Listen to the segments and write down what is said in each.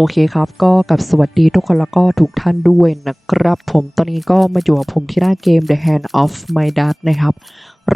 โอเคครับ ก็กับสวัสดีทุกคนแล้วก็ทุกท่านด้วยนะครับ ผมตอนนี้ก็มาอยู่กับผมที่หน้าเกม The Hand of My Dad นะครับ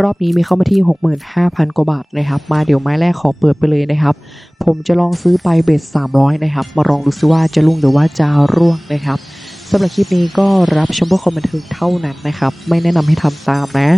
รอบนี้มีเข้ามาที่ 65,000 กว่าบาทนะครับ มาเดี๋ยวไม้แรกขอเปิดไปเลยนะครับ ผมจะลองซื้อไปเบ็ด300 นะครับ มาลองดูซิว่าจะลุ่งหรือว่าจะร่วงนะครับสำหรับคลิปนี้ก็รับชมเพื่อความบันเทิงเท่านั้นนะครับ ไม่แนะนำให้ทำตามนะ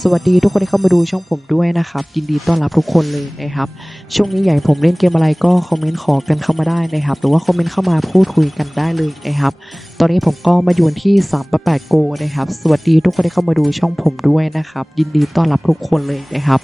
สวัสดีทุกคนที่เข้ามาดูช่องผมด้วยนะครับยินดีต้อนรับทุกคนเลยนะครับ ช่วงนี้ใหญ่ผมเล่นเกมอะไรก็คอมเมนต์ขอกันเข้ามาได้นะครับ หรือว่าคอมเมนต์เข้ามาพูดคุยกันได้เลยนะครับ ตอนนี้ผมก็มาอยู่ที่3 8โกนะครับ สวัสดีทุกคนที่เข้ามาดูช่องผมด้วยนะครับ ยินดีต้อนรับทุกคนเลยนะครับ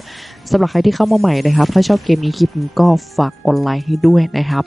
สำหรับใครที่เข้ามาใหม่นะครับ ถ้าชอบเกมนี้คลิปนี้ก็ฝากกดไลค์ให้ด้วยนะครับ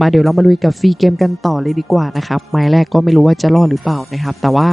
มาเดี๋ยวเรามาลุยกับฟรีเกมกันต่อเลยดีกว่านะครับไม้แรกก็ไม่รู้ว่าจะรอดหรือเปล่านะครับ แต่ว่า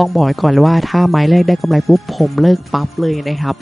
ต้องบอกไว้ก่อนเลยว่าถ้าไม้แรกได้กำไรปุ๊บผมเลิกปั๊บเลยนะครับ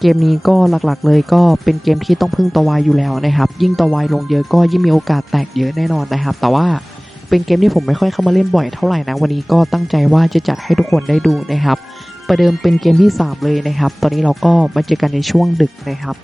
เกมนี้ก็หลักๆเลยก็เป็นเกมที่ต้องพึ่งตัววายอยู่แล้วนะครับ ยิ่งตัววายลงเยอะก็ยิ่งมีโอกาสแตกเยอะแน่นอนนะครับ แต่ว่าเป็นเกมที่ผมไม่ค่อยเข้ามาเล่นบ่อยเท่าไหร่นะวันนี้ก็ตั้งใจว่าจะจัดให้ทุกคนได้ดูนะครับ ประเดิมเป็นเกมที่ 3 เลยนะครับ ตอนนี้เราก็มาเจอกันในช่วงดึกนะครับ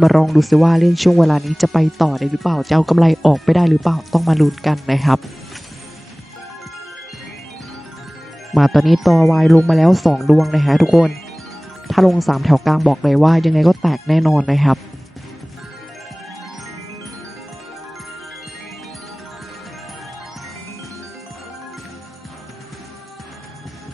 มาลองดูซิว่าเล่นช่วงเวลานี้จะไปต่อได้หรือเปล่าจะเอากำไรออกไปได้หรือเปล่าต้องมาลุ้นกันนะครับ มาตอนนี้ตัววายลงมาแล้ว 2 ดวงนะฮะทุกคน ถ้าลง 3 แถวกลางบอกเลยว่ายังไงก็แตกแน่นอนนะครับ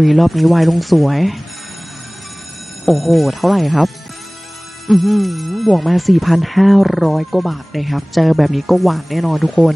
วีรอบนี้วายลงสวย โอ้โห เท่าไหร่ครับอืบวกมา 4,500 กว่าบาทนะครับ เจอแบบนี้ก็หวานแน่นอนทุกคน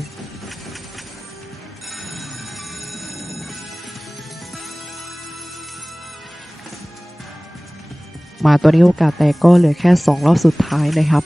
มาตัวนี้โอกาสแตกก็เหลือแค่ 2 รอบสุดท้ายนะครับ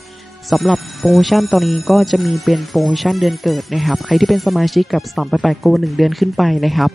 สำหรับโปรโมชั่นตัวนี้ก็จะมีเป็นโปรโมชั่นเดือนเกิดนะครับ ใครที่เป็นสมาชิกกับ3 8 8 Go 1เดือนขึ้นไปนะครับ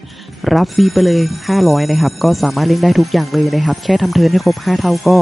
รับฟรีไปเลย 500 นะครับ ก็สามารถเล่นได้ทุกอย่างเลยนะครับ แค่ทำเทิร์นให้ครบ 5 เท่าก็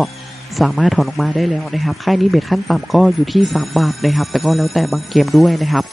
สามารถถอนออกมาได้แล้วนะครับ ค่ายนี้เบ็ดขั้นต่ำก็อยู่ที่ 3 บาทนะครับ แต่ก็แล้วแต่บางเกมด้วยนะครับ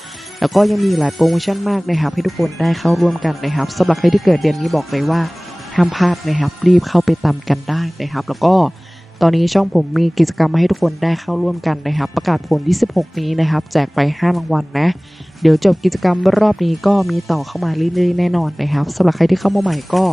แล้วก็ยังมีหลายโปรโมชั่นมากนะครับ ให้ทุกคนได้เข้าร่วมกันนะครับสำหรับใครที่เกิดเดือนนี้บอกเลยว่าห้ามพลาดนะครับ รีบเข้าไปตามกันได้นะครับ แล้วก็ ตอนนี้ช่องผมมีกิจกรรมมาให้ทุกคนได้เข้าร่วมกันนะครับ ประกาศผลที่16 นี้นะครับ แจกไป 5 รางวัลนะ เดี๋ยวจบกิจกรรมรอบนี้ก็มีต่อเข้ามาเรื่อยๆแน่นอนนะครับสำหรับใครที่เข้ามาใหม่ก็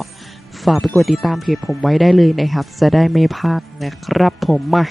ฝากไปกดติดตามเพจผมไว้ได้เลยนะครับ จะได้ไม่พลาดนะครับผมมา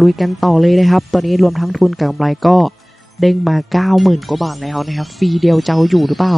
ลุยกันต่อเลยนะครับ ตอนนี้รวมทั้งทุนกับกำไรก็เด้งมา 90,000 กว่าบาทแล้วนะครับฟรีเดียวเจะเอาอยู่หรือเปล่า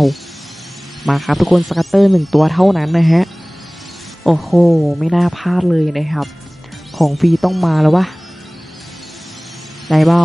มาครับทุกคนสกัตเตอร์หนึ่งตัวเท่านั้นนะฮะ โอ้โห ไม่น่าพลาดเลยนะครับ ของฟรีต้องมาแล้ววะได้เบ้า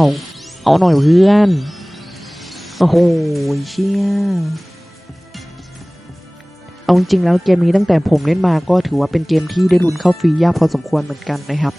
เอาหน่อยเพื่อน โอ้โหเชี่ยเอาจริงแล้วเกมนี้ตั้งแต่ผมเล่นมาก็ถือว่าเป็นเกมที่ได้ลุ้นเข้าฟรียากพอสมควรเหมือนกันนะครับ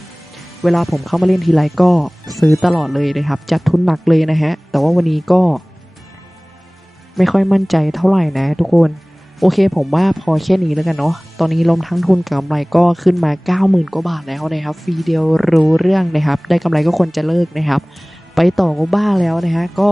เวลาผมเข้ามาเล่นทีไรก็ซื้อตลอดเลยนะครับ จัดทุนหนักเลยนะฮะ แต่ว่าวันนี้ก็ ไม่ค่อยมั่นใจเท่าไหร่นะทุกคน โอเคผมว่าพอแค่นี้แล้วกันเนาะ ตอนนี้ลมทั้งทุนกับกำไรก็ขึ้นมา 90,000กว่าบาทแล้วนะครับ ฟรีเดียวรู้เรื่องนะครับ ได้กำไรก็ควรจะเลิกนะครับ ไปต่อก็บ้าแล้วนะฮะ ก็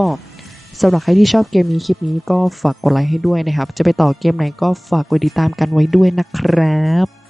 สำหรับใครที่ชอบเกมนี้คลิปนี้ก็ฝากกดไลค์ให้ด้วยนะครับ จะไปต่อเกมไหนก็ฝากกดติดตามกันไว้ด้วยนะครับ